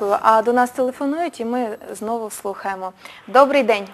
А до нас телефонують і ми знову слухаємо. Добрий день.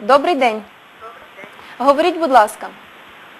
Добрий день. Говоріть, будь ласка.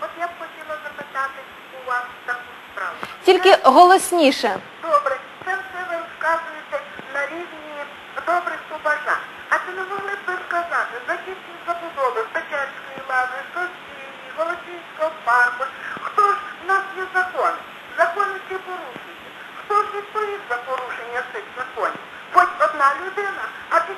От я б хотіла запитати у вас таку справу. Тільки голосніше. Добре, це все ви розказуєте на рівні добрих побажань. А чи не могли б ви сказати, захисні забудови Печерської лави, Сосії, Голосівського парку, хто ж в нас є закон? Закони ці порушують. Хто ж відповість за порушення цих законів? Хоч одна людина, а ті,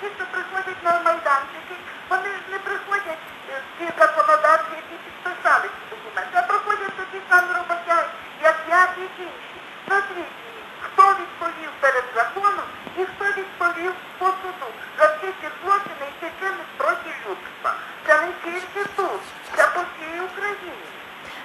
ті, що приходять на майданчики, вони ж не приходять е, ті законодавці, які підписали ці документи, а приходять такі самі роботяги, як я і інші. Назвіть мені, хто відповів перед законом і хто відповів по суду за всі ці злочини і ці чини проти людства. Це не тільки тут, це по всій Україні.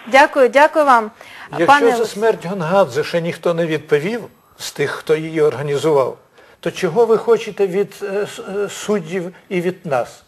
Дякую, дякую вам. Якщо за смерть Гонгадзе ще ніхто не відповів з тих, хто її організував, то чого ви хочете від е, е, суддів і від нас?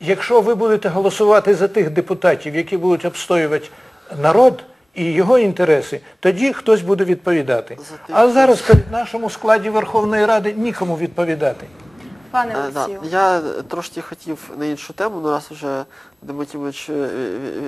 Якщо ви будете голосувати за тих депутатів, які будуть обстоювати народ і його інтереси, тоді хтось буде відповідати. А зараз перед нашому складі Верховної Ради нікому відповідати. пане Е, да. Олексію. Я трошки хотів на іншу тему, ну раз вже Дмитрович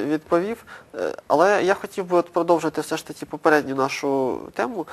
відповів. Е, Але я хотів би от продовжити все ж таки попередню нашу тему.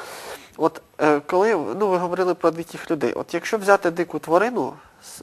От е, коли ну, ви говорили про диких людей, от якщо взяти дику тварину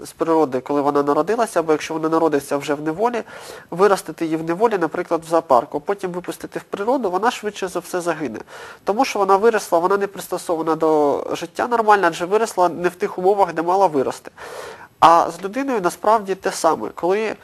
з, природи, коли вона народилася, або якщо вона народиться вже в неволі, виростити її в неволі, наприклад, в зоопарку, потім випустити в природу, вона швидше за все загине. Тому що вона виросла, вона не пристосована до життя нормально, адже виросла не в тих умовах, де мала вирости. А з людиною насправді те саме. Коли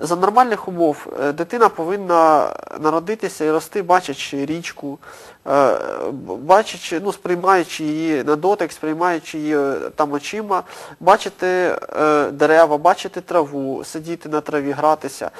за нормальних умов е, дитина повинна народитися і рости, бачачи річку, бачачи, ну, сприймаючи її на дотик, сприймаючи її е, там очима, бачити е, дерева, бачити траву, сидіти на траві, гратися,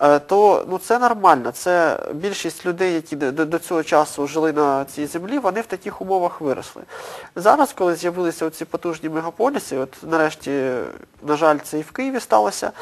е, то ну, це нормально. Це більшість людей, які до, цього часу жили на цій землі, вони в таких умовах виросли. Зараз, коли з'явилися ці потужні мегаполіси, от нарешті, на жаль, це і в Києві сталося,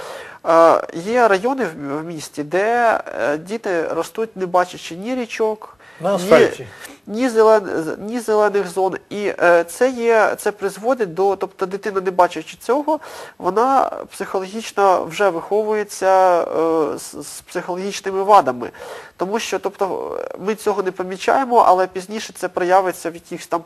е, є райони в, місті, де е, діти ростуть, не бачачи ні річок, На асфальті. ні, зелен, ні зелених зон. І е, це є, це призводить до, тобто дитина, не бачачи цього, вона психологічно вже виховується е, з, з психологічними вадами. Тому що, тобто, ми цього не помічаємо, але пізніше це проявиться в якихось там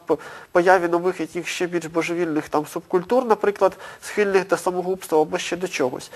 появі нових, яких ще більш божевільних там субкультур, наприклад, схильних до самогубства або ще до чогось.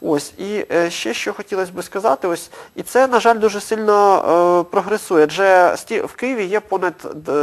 Ось, і е, ще що хотілося би сказати, ось, і це, на жаль, дуже сильно е, прогресує. Адже в Києві є понад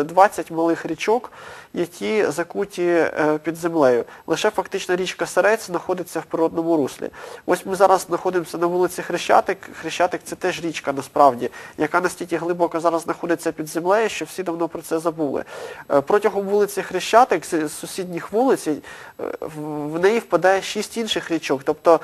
20 малих річок, які закуті е, під землею. Лише фактично річка Сарець знаходиться в природному руслі. Ось ми зараз знаходимося на вулиці Хрещатик. Хрещатик це теж річка насправді, яка настільки глибоко зараз знаходиться під землею, що всі давно про це забули. Протягом вулиці Хрещатик, з сусідніх вулиць, в- неї впадає шість інших річок. Тобто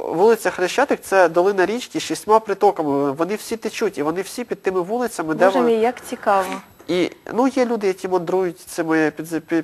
вулиця Хрещатик це долина річки з шістьма притоками. Вони всі течуть, і вони всі під тими вулицями, де Боже вони. мій, як цікаво. І ну, є люди, які мандрують цими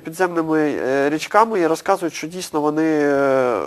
підземними е, річками і розказують, що дійсно вони е,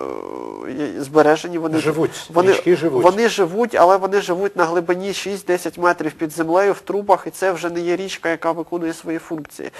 збережені, вони Живуть, вони, річки живуть. Вони живуть, але вони живуть на глибині 6-10 метрів під землею в трубах, і це вже не є річка, яка виконує свої функції.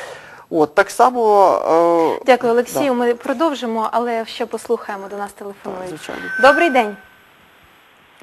От так само е, Дякую, Олексію. да, Ми продовжимо, але ще послухаємо, до нас телефонують. звичайно. Добрий день.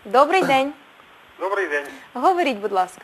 Добрий день. Добрый день. Говоріть, будь ласка.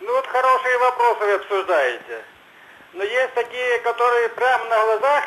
Ну вот хорошие вопросы вы обсуждаете. Но есть такие, которые прямо на глазах,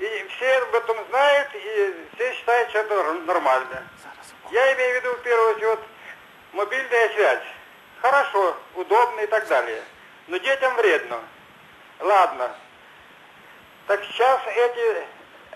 и все об этом знают, и все считают, что это нор- нормально. Я имею в виду, в первую очередь, мобильная связь. Хорошо, удобно и так далее. Но детям вредно. Ладно. Так сейчас эти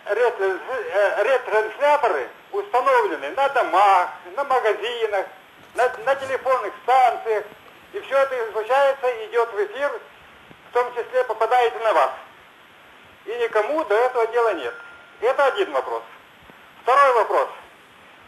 э, ретрансляторы установлены на домах, на магазинах, на, на телефонных станциях. И все это излучается, идет в эфир, в том числе попадает и на вас. И никому до этого дела нет. Это один вопрос. Второй вопрос.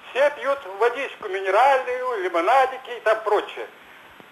Все пьют водичку минеральную, лимонадики и там прочее.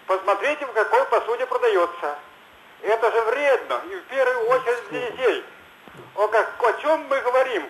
Посмотрите, в какой посуде продается. Это же вредно, и в первую очередь для детей. О, как, о чем мы говорим?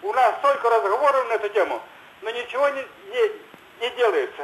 У нас столько разговоров на эту тему, но ничего не, не, не делается.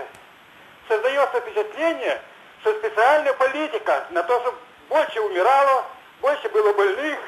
Создается впечатление, что специальная политика на то, чтобы больше умирало, больше было больных,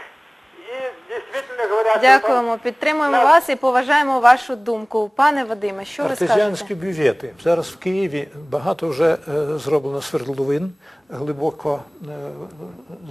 Дякуємо, підтримуємо вас і поважаємо вашу думку. Пане Вадиме, що ви Артезіанські бювети. Зараз в Києві багато вже е, зроблено свердловин, глибоко е,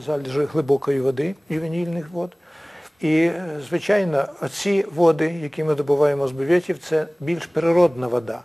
залежи глибокої води, ювенільних вод. І, е, звичайно, оці води, які ми добуваємо з бюветів, це більш природна вода.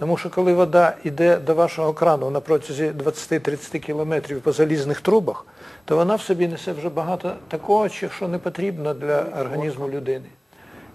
Тому що коли вода йде до вашого крану на протязі 20-30 кілометрів по залізних трубах, то вона в собі несе вже багато такого, що не потрібно для організму людини.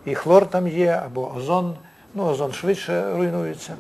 І хлор там є, або озон, ну озон швидше руйнується.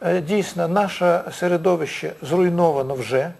Е, Дійсно, наше середовище зруйновано вже,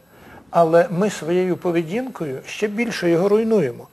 але ми своєю поведінкою ще більше його руйнуємо.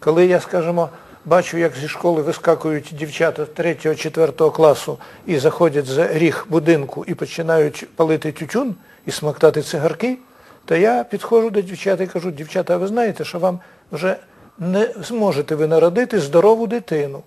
Коли я, скажімо, бачу, як зі школи вискакують дівчата 3-4 класу і заходять за ріг будинку і починають палити тютюн і смоктати цигарки, то я підходжу до дівчат і кажу, дівчата, а ви знаєте, що вам вже не зможете ви народити здорову дитину,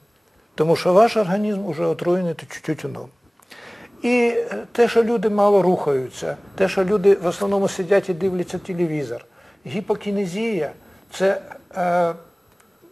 тому що ваш організм вже отруєний тю- тютюном. І е, те, що люди мало рухаються, те, що люди в основному сидять і дивляться телевізор. Гіпокінезія це е,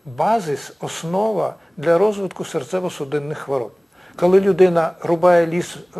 базис, основа для розвитку серцево-судинних хвороб. Коли людина рубає ліс е,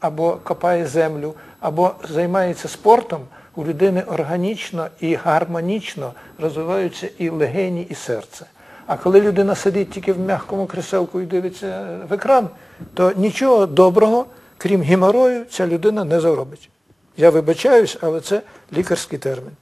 або копає землю, або займається спортом, у людини органічно і гармонічно розвиваються і легені, і серце. А коли людина сидить тільки в м'якому кріселку і дивиться в екран, то нічого доброго, крім геморою, ця людина не заробить. Я вибачаюсь, але це лікарський термін.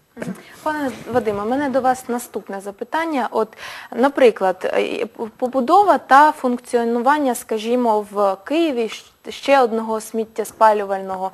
Пане Вадиме, у мене до вас наступне запитання. От, наприклад, е, побудова та функціонування, скажімо, в Києві ще одного сміттєспалювального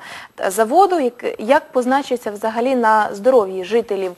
заводу, як, позначиться взагалі на здоров'ї жителів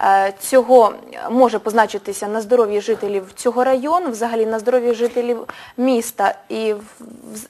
е, цього, може позначитися на здоров'ї жителів цього району, взагалі на здоров'ї жителів міста, і,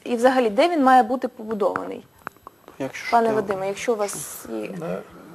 і взагалі де він має бути побудований? Якщо Пане Вадиме, якщо у вас є...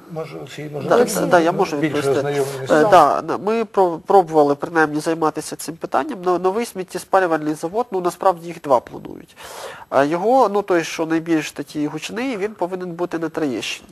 Е, Може, Олексій, може, Да, да, да, я можу відповісти. Е, да, ми пробували принаймні займатися цим питанням. Но- Новий сміттєспалювальний завод, ну насправді їх два планують. Його, ну той, що найбільш такий гучний, він повинен бути на Троєщині.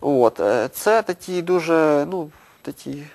От, е, це такі дуже, ну, такий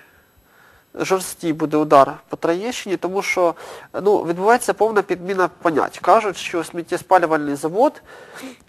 жорсткий буде удар по Троєщині, тому що ну, відбувається повна підміна понять. Кажуть, що сміттєспалювальний завод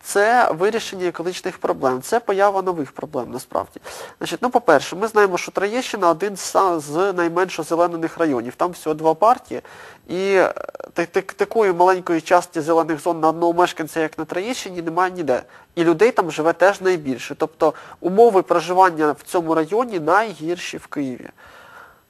це вирішення екологічних проблем, це поява нових проблем насправді. Значить, ну, по-перше, ми знаємо, що Троєщина один з найменш озеленених районів. Там всього два парки, і е, так- так- такої маленької частки зелених зон на одного мешканця, як на Троєщині, немає ніде. І людей там живе теж найбільше. Тобто умови проживання в цьому районі найгірші в Києві.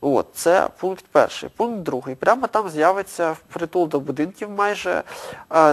От, це пункт перший. Пункт другий. Прямо там з'явиться притул до будинків майже,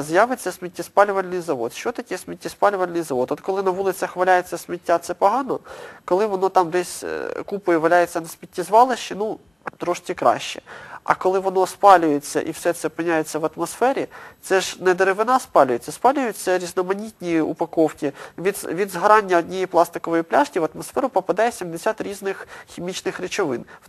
з'явиться сміттєспалювальний завод. Що таке сміттєспалювальний завод? От коли на вулицях валяється сміття, це погано. Коли воно там десь е, купою валяється на сміттєзвалищі, ну, трошки краще. А коли воно спалюється і все це опиняється в атмосфері, це ж не деревина спалюється, спалюються різноманітні упаковки. Від, від згорання однієї пластикової пляшки в атмосферу попадає 70 різних хімічних речовин, в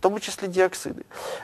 тому числі діоксиди.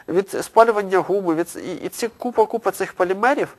Від спалювання гуми, від, і, і ці купа-купа цих полімерів,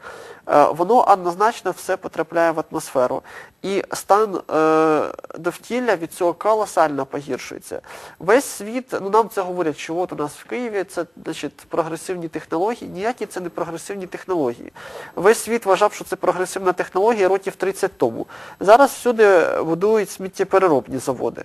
е, воно однозначно все потрапляє в атмосферу. І стан е, довкілля від цього колосально погіршується. Весь світ, ну нам це говорять, що от у нас в Києві це значить, прогресивні технології. Ніякі це не прогресивні технології. Весь світ вважав, що це прогресивна технологія років 30 тому. Зараз всюди будують сміттєпереробні заводи.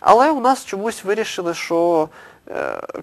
Але у нас чомусь вирішили, що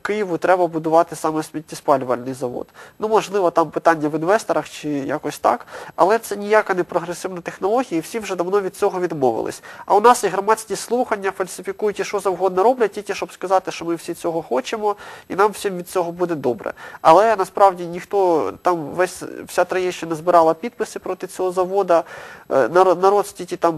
Києву треба будувати саме сміттєспалювальний завод. Ну, можливо, там питання в інвесторах чи якось так, але це ніяка не прогресивна технологія, і всі вже давно від цього відмовились. А у нас і громадські слухання фальсифікують і що завгодно роблять, тільки щоб сказати, що ми всі цього хочемо, і нам всім від цього буде добре. Але насправді ніхто там весь вся Троєщина збирала підписи проти цього завода, е, народ, народ стільки там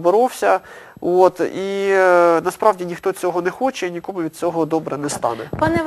боровся. От, і е, насправді ніхто цього не хоче, і нікому від цього добре не стане. Пане